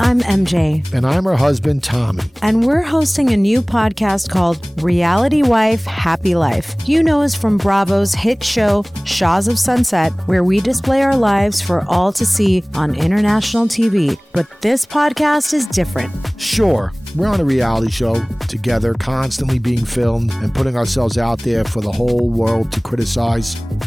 I'm MJ. And I'm her husband, Tommy. And we're hosting a new podcast called Reality Wife, Happy Life. You know us from Bravo's hit show, Shahs of Sunset, where we display our lives for all to see on international TV. But this podcast is different. Sure, we're on a reality show together, constantly being filmed and putting ourselves out there for the whole world to criticize.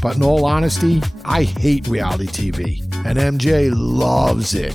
But in all honesty, I hate reality TV, and MJ loves it.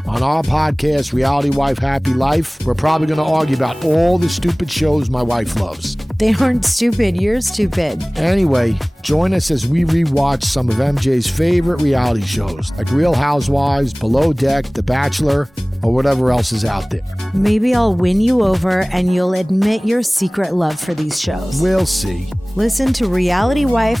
On our podcast, Reality Wife Happy Life, we're probably going to argue about all the stupid shows my wife loves. They aren't stupid, you're stupid. Anyway, join us as we rewatch some of MJ's favorite reality shows, like Real Housewives, Below Deck, The Bachelor, or whatever else is out there. Maybe I'll win you over and you'll admit your secret love for these shows. We'll see. Listen to Reality Wife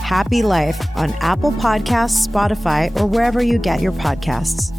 Happy Life on Apple Podcasts, Spotify, or wherever you get your podcasts.